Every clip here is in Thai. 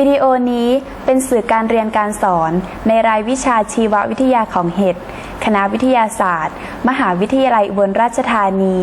วิดีโอนี้เป็นสื่อการเรียนการสอนในรายวิชาชีววิทยาของเห็ด คณะวิทยาศาสตร์ มหาวิทยาลัยอุบลราชธานี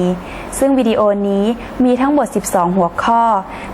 ซึ่งวิดีโอนี้มีทั้งหมด 12 หัวข้อ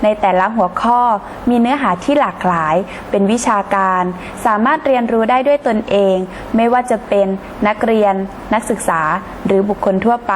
ในแต่ละหัวข้อมีเนื้อหาที่หลากหลาย เป็นวิชาการ สามารถเรียนรู้ได้ด้วยตนเอง ไม่ว่าจะเป็นนักเรียน นักศึกษา หรือบุคคลทั่วไป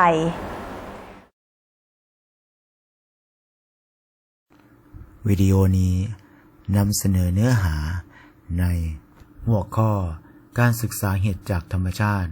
วิดีโอนี้ นำเสนอเนื้อหาในหัวข้อการศึกษาเหตุจากธรรมชาติ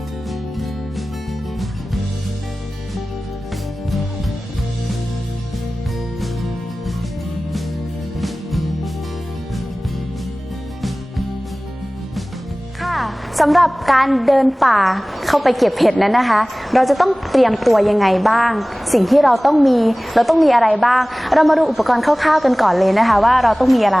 ำหรับการเดินป่าเข้าไปเก็บเห็ดนั้นนะคะ เราจะต้องเตรียมตัวยังไงบ้าง สิ่งที่เราต้องมีเราต้องมีอะไรบ้าง เรามาดูอุปกรณ์คร่าวๆกันก่อนเลยนะคะ ว่าเราต้องมีอะไร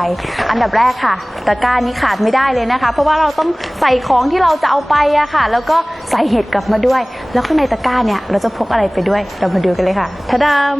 อันดับแรกค่ะตะกร้านี้ขาดไม่ได้เลยนะคะ เพราะว่าเราต้องใส่ของที่เราจะเอาไปอะค่ะ แล้วก็ใส่เห็ดกลับมาด้วย แล้วข้างในตะกร้าเนี่ยเราจะพกอะไรไปด้วย เรามาดูกันเลยค่ะทะดาม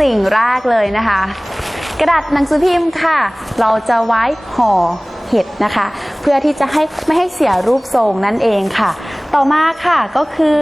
สิ่งแรกเลยนะคะ กระดาษหนังสือพิมพ์ค่ะ เราจะไว้ห่อ เห็ดนะคะ เพื่อที่จะให้ไม่ให้เสียรูปทรงนั่นเองค่ะ ต่อมาค่ะก็คือ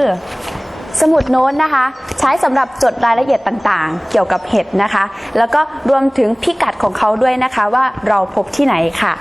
สมุดโน้ตนะคะ ใช้สำหรับจดรายละเอียดต่างๆ เกี่ยวกับเห็ดนะคะ แล้วก็รวมถึงพิกัดของเขาด้วยนะคะว่าเราพบที่ไหนค่ะ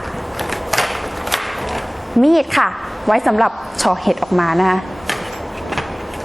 มีดค่ะ ไว้สำหรับเฉอเห็ดออกมานะคะ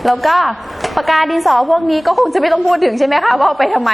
แล้วก็ปากกาดินสอพวกนี้ก็คงจะไม่ต้องพูดถึงใช่ไหมคะว่าเอาไปทำไม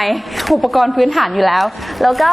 อุปกรณ์พื้นฐานอยู่แล้ว แล้วก็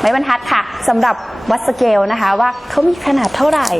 ไม้บรรทัดค่ะสำหรับ วัดสเกลนะคะว่าเขามีขนาดเท่าไหร่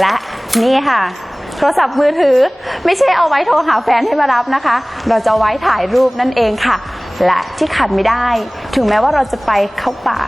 และนี่ค่ะ โทรศัพท์มือถือไม่ใช่เอาไว้โทรหาแฟนให้มารับนะคะ เราจะไว้ถ่ายรูปนั่นเองค่ะ และที่ขาดไม่ได้ ถึงแม้ว่าเราจะไปเข้าป่า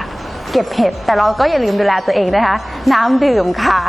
เก็บเห็ดแต่เราก็อย่าลืมดูแลตัวเองนะคะ น้ำดื่มค่ะ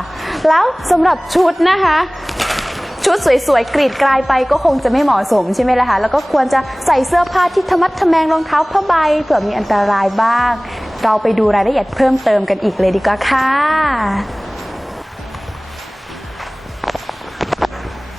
แล้วสำหรับชุดนะคะชุดสวยๆกรีดกลายไปก็คงจะไม่เหมาะสมใช่ไหมล่ะคะแล้วก็ควรจะใส่เสื้อผ้าที่ทมัดทะแมงรองเท้าผ้าใบเผื่อมีอันตรายบ้าง เราไปดูรายละเอียดเพิ่มเติมกันอีกเลยดีกว่าค่ะ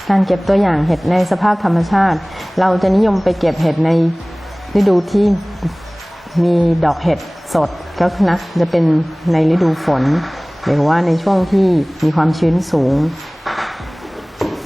การเก็บตัวอย่างเห็ดในสภาพธรรมชาติ เราจะนิยมไปเก็บเห็ดในฤดูที่มีดอกเห็ดสดก็คือนะจะเป็นในฤดูฝน หรือว่าในช่วงที่มีความชื้นสูง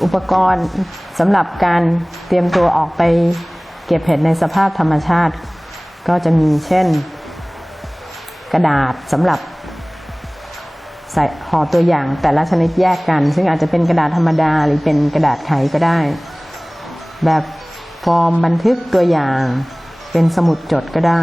อุปกรณ์สำหรับการเตรียมตัวออกไปเก็บเห็ดในสภาพธรรมชาติ ก็จะมีเช่น กระดาษสำหรับใส่ห่อตัวอย่างแต่ละชนิดแยกกัน ซึ่งอาจจะเป็นกระดาษธรรมดาหรือเป็นกระดาษไขก็ได้ แบบฟอร์มบันทึกตัวอย่าง เป็นสมุดจดก็ได้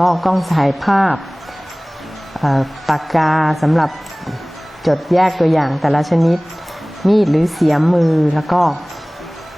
ก็กล้องถ่ายภาพปากกาสำหรับจดแยกตัวอย่างแต่ละชนิด มีดหรือเสียมมือแล้วก็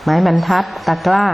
ไม้บรรทัดตะกร้า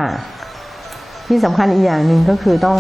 ที่สำคัญอีกอย่างหนึ่งก็คือต้อง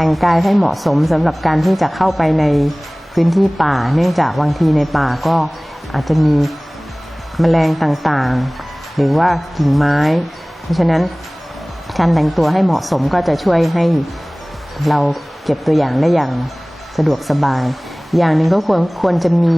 แต่งกายให้เหมาะสมสำหรับการที่จะเข้าไปในพื้นที่ป่า เนื่องจากบางทีในป่าก็อาจจะมีแมลงต่างๆ หรือว่ากิ่งไม้ เพราะฉะนั้นการแต่งตัวให้เหมาะสมก็จะช่วยให้เราเก็บตัวอย่างได้อย่างสะดวกสบาย อย่างหนึ่งก็ควรควรจะมี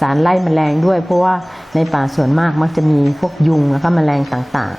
สารไล่แมลงด้วย เพราะว่าในป่าส่วนมากมักจะมีพวกยุงแล้วก็แมลงต่าง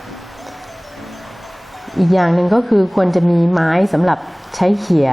ๆ อีกอย่างหนึ่งก็คือควรจะมีไม้สำหรับ ใช้เขี่ย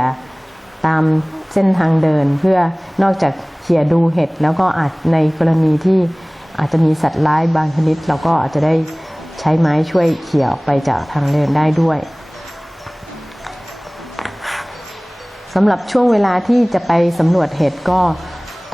ตามเส้นทางเดิน เพื่อนอกจากเขี่ยดูเห็ด แล้วก็อาจในกรณีที่อาจจะมีสัตว์ร้ายบางชนิด เราก็อาจจะได้ใช้ไม้ช่วยเขี่ยออกไปจากทางเดินได้ด้วยสำหรับช่วงเวลาที่จะไปสำรวจเห็ดก็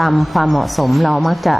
ตามความเหมาะสมเรามักจะ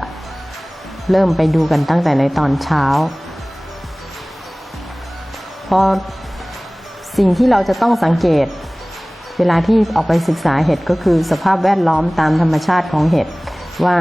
เริ่มไปดูกันตั้งแต่ในตอนเช้า พอสิ่งที่เราจะต้องสังเกต เวลาที่ออกไปศึกษาเห็ดก็คือสภาพแวดล้อมตามธรรมชาติของเห็ดว่า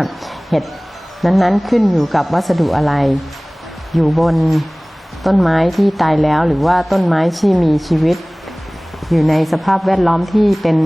เห็ดนั้นๆขึ้นอยู่กับวัสดุอะไร อยู่บนต้นไม้ที่ตายแล้วหรือว่าต้นไม้ที่มีชีวิต อยู่ในสภาพแวดล้อมที่เป็น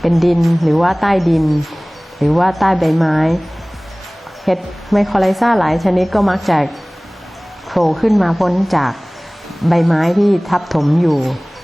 เป็นดินหรือว่าใต้ดิน หรือว่าใต้ใบไม้เห็ดไมโครไลซ่าหลายชนิดก็มักจะโผล่ขึ้นมาพ้นจากใบไม้ที่ทับถมอยู่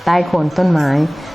ใต้โคนต้นไม้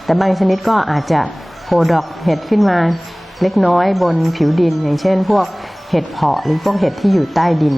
แต่บางชนิดก็อาจจะโผล่ดอกเห็ดขึ้นมาเล็กน้อยบนผิวดิน อย่างเช่น พวกเห็ดเพาะหรือพวกเห็ดที่อยู่ใต้ดิน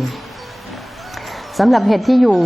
สำหรับเห็ดที่อยู่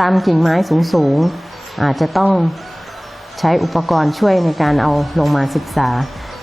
ตามกิ่งไม้สูงๆ อาจจะต้องใช้อุปกรณ์ช่วยในการเอาลงมาศึกษา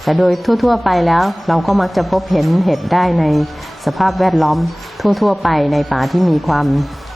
แต่โดยทั่ว ๆ ไปแล้วเราก็มักจะพบเห็นเห็ดได้ในสภาพแวดล้อมทั่ว ๆ ไปในป่าที่มีความ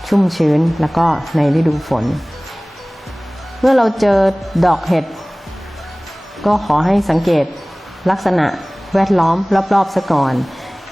ชุ่มชื้น แล้วก็ในฤดูฝน เมื่อเราเจอดอกเห็ด ก็ขอให้สังเกตลักษณะแวดล้อมรอบๆซะก่อน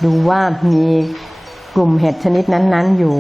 ดูว่ามีกลุ่มเห็ดชนิดนั้นๆ อยู่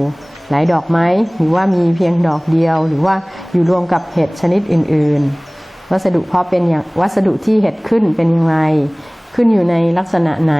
หลายดอกไหมหรือว่ามีเพียงดอกเดียว หรือว่าอยู่รวมกับเห็ดชนิดอื่น ๆ วัสดุเพาะเป็นอย่างวัสดุที่เห็ดขึ้นเป็นอย่างไร ขึ้นอยู่ในลักษณะไหน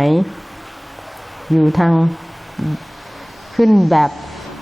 อยู่ทางขึ้นแบบ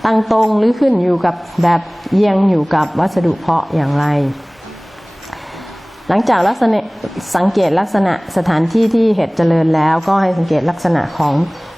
ตั้งตรงหรือขึ้นอยู่กับแบบ ยังอยู่กับวัสดุเพาะอย่างไร หลังจากลักษณะสังเกตลักษณะสถานที่ที่เห็ดเจริญแล้วก็ให้สังเกตลักษณะของ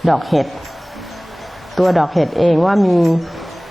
ดอกเห็ด ตัวดอกเห็ดเองว่ามี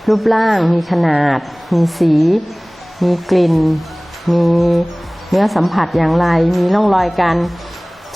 รูปร่าง มีขนาด มีสี มีกลิ่น มีเนื้อสัมผัสอย่างไร มีร่องรอยการ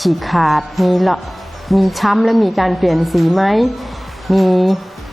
ฉีกขาด มีมีช้ำและมีการเปลี่ยนสีไหม มี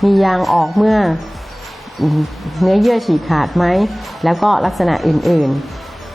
มียางออกเมื่อ เนื้อเยื่อฉีกขาดไหม แล้วก็ลักษณะอื่น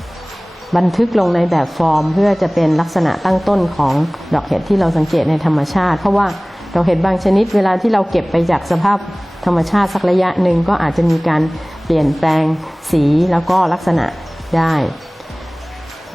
ๆ บันทึกลงในแบบฟอร์ม เพื่อจะเป็นลักษณะตั้งต้นของดอกเห็ดที่เราสังเกตในธรรมชาติ เพราะว่าดอกเห็ดบางชนิด เวลาที่เราเก็บไปจากสภาพธรรมชาติสักระยะหนึ่งก็อาจจะมีการเปลี่ยนแปลงสีแล้วก็ลักษณะได้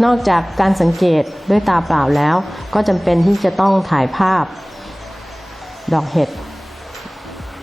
นอกจากการสังเกตด้วยตาเปล่าแล้ว ก็จำเป็นที่จะต้องถ่ายภาพดอกเห็ด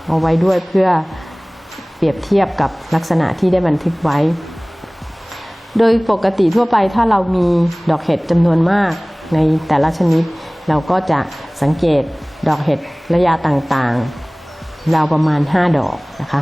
เอาไว้ด้วยเพื่อ รียบเทียบกับลักษณะที่ได้บันทึกไว้ โดยปกติทั่วไปถ้าเรามีดอกเห็ดจำนวนมากในแต่ละชนิด เราก็จะสังเกตดอกเห็ดระยะต่างๆ ราวประมาณ 5 ดอกนะคะ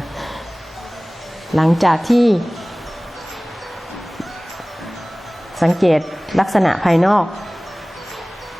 หลังจากที่ สังเกตลักษณะภายนอก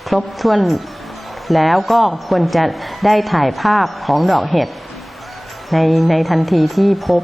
ครบถ้วนแล้วก็ควรจะได้ถ่ายภาพของดอกเห็ด ในในทันทีที่พบ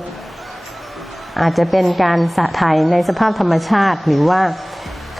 อาจจะเป็นการสะถ่ายในสภาพธรรมชาติ หรือว่า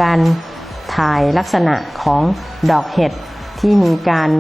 การถ่ายลักษณะของดอกเห็ดที่มีการ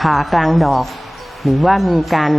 ผ่ากลางดอก หรือว่ามีการ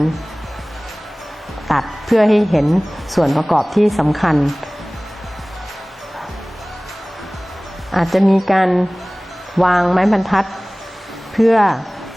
ตัดเพื่อให้เห็นส่วนประกอบที่สำคัญ อาจจะมีการวางไม้บรรทัด เพื่อ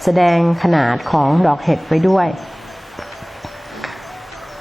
แสดงขนาดของดอกเห็ดไปด้วย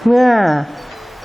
เมื่อ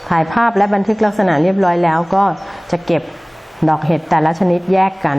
ถ่ายภาพและบันทึกลักษณะเรียบร้อยแล้วก็จะเก็บดอกเห็ดแต่ละชนิดแยกกัน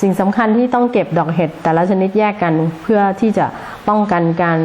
สิ่งสำคัญที่ต้องเก็บดอกเห็ดแต่ละชนิดแยกกัน เพื่อที่จะป้องกันการ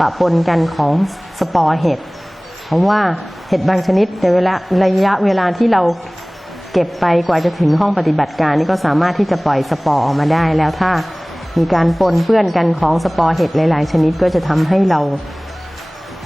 ปะปนกันของสปอร์เห็ดเพราะว่าเห็ดบางชนิดในเวลาระยะเวลาที่เราเก็บไปกว่าจะถึงห้องปฏิบัติการนี่ก็สามารถที่จะปล่อยสปอร์ออกมาได้แล้วถ้ามีการปนเปื้อนกันของสปอร์เห็ดหลาย ๆ ชนิดก็จะทำให้เรา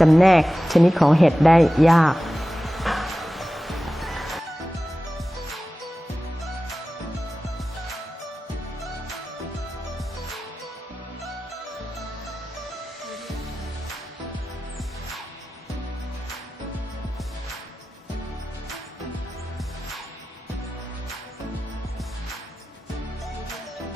จำแนกชนิดของเห็ดได้ยาก